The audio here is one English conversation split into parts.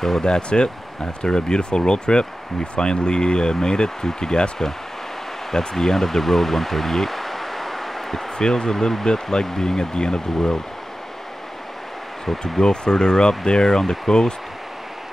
So that's it. After a beautiful road trip, we finally uh, made it to Kegaska. That's the end of the road 138. It feels a little bit like being at the end of the world. So to go further up there on the coast,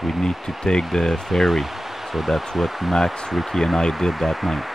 we need to take the ferry. So that's what Max, Ricky and I did that night.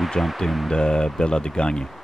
We jumped in the Bella Desgagnés.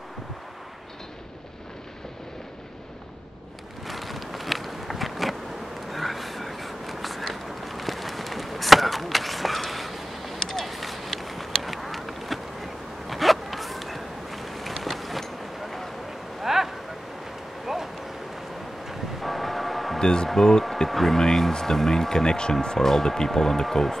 This boat, it remains the main connection for all the people on the coast.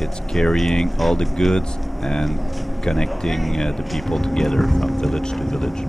It's carrying all the goods and connecting uh, the people together from village to village.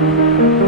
Arrive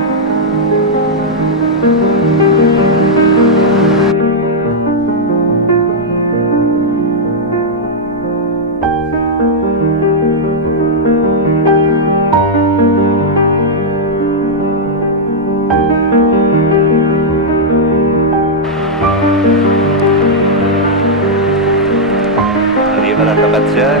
à la tabatière.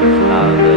Finale de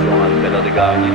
sur Bella de Gagne.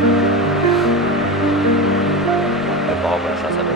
On prépare la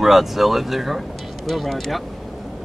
Wilbrod still lives there, Troy? Will Rod, yep.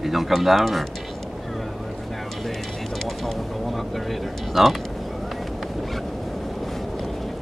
He don't come down or Well, every now and then, he don't want someone going up there either. no?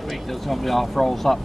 Week there's gonna be all froze up.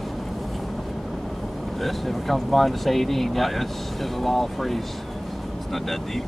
This? If it comes by the Sadine, yeah, Oh, yeah? it's it'll all freeze. It's not that deep.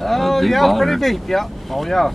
Oh deep yeah, water. pretty deep, yeah. Oh yes.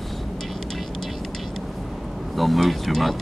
Don't move too much.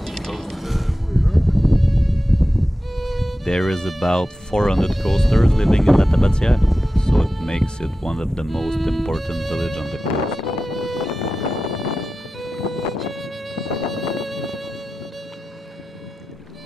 There is about 400 coasters living in La Tabatière, so it makes it one of the most important villages on the coast.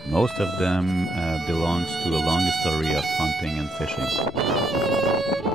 Most of them uh, belongs to a long history of hunting and fishing.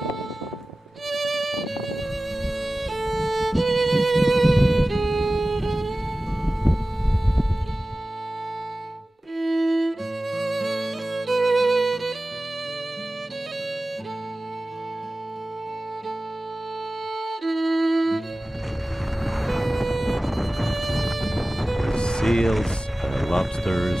Seals, uh, lobsters,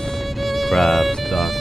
crabs, ducks.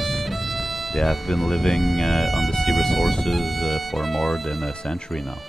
They have been living uh, on the sea resources uh, for more than a century now.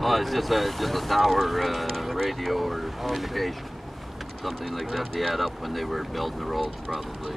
Oh, it's just a just a tower uh, radio or communication, something like that. They had up when they were building the roads, probably.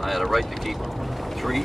I had a right to keep three,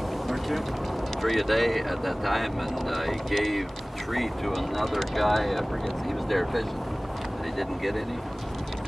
three a day at that time, and I gave three to another guy. I forget he was there fishing, and he didn't get any,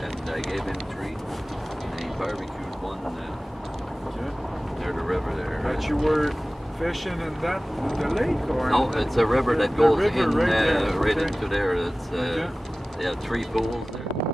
and I gave him three, and he barbecued one uh, near the river there. That you were fishing in that the lake or No, it's a river that goes river in right uh, there, right okay. into there. It's uh, yeah, three pools there.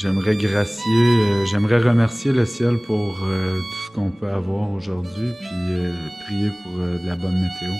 J'aimerais gracier, euh, j'aimerais remercier le ciel pour euh, tout ce qu'on peut avoir aujourd'hui, puis euh, prier pour de la bonne météo.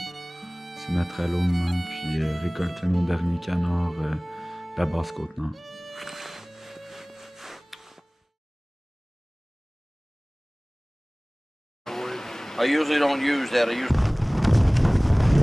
Se mettre à l'eau, puis récolter nos derniers canards de la basse côte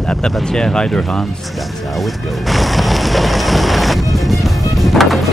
La tabatière that's how it.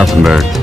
Basenberg.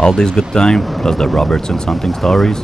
All this good time, plus the Robertson hunting stories.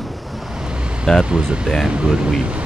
That was a damn good week.